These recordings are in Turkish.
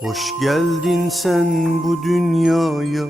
Hoş geldin sen bu dünyaya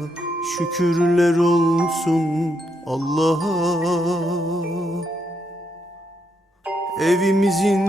Şükürler olsun Allah'a. Evimizin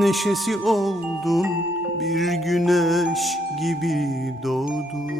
neşesi oldun Bir güneş gibi doğdun.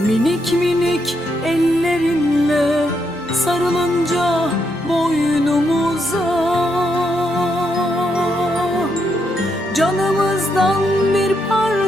Minik minik ellerinle sarılınca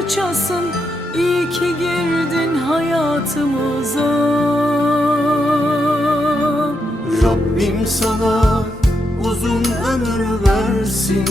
parçasın iyi ki girdin hayatımıza. Rabbim sana uzun ömür versin.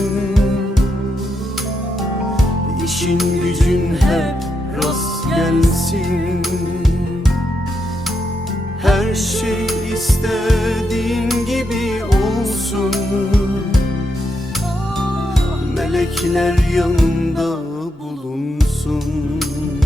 İşin gücün hep rast gelsin. Her şey istediğin gibi olsun. Melekler yanında bulunsun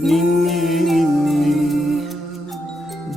Ninni ninni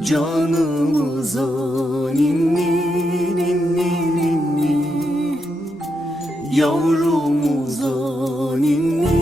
Canımıza. Ninni ninni ninni Yavrumuza. Ninni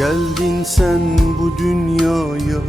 geldin sen bu dünyaya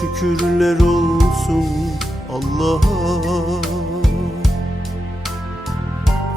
Şükürler olsun Allah'a.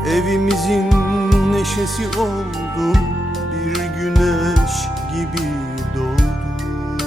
Evimizin neşesi oldun Bir güneş gibi doğdun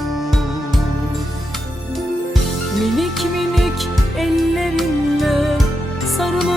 Minik minik ellerinle sarılınca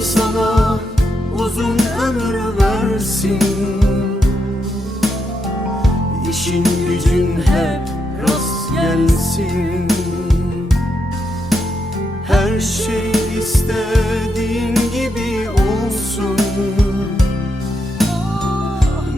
sana uzun ömür versin. İşin gücün hep rast gelsin. Her şey istediğin gibi olsun.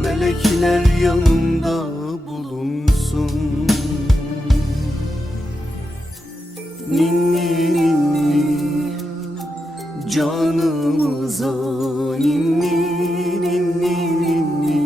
Melekler yanında bulunsun. Ninni Canımıza ninni ninni ninni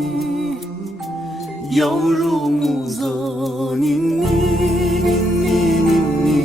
Yavrumuza ninni ninni ninni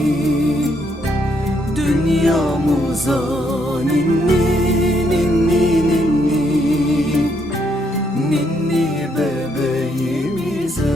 Dünyamıza ninni ninni ninni Ninni bebeğimize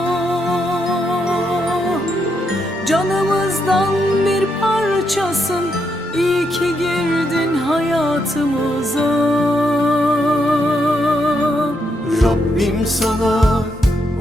Canımızdan bir parça parçasın. İyi ki girdin hayatımıza. Rabbim sana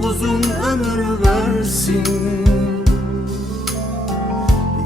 uzun ömür versin.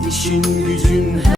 İşin gücün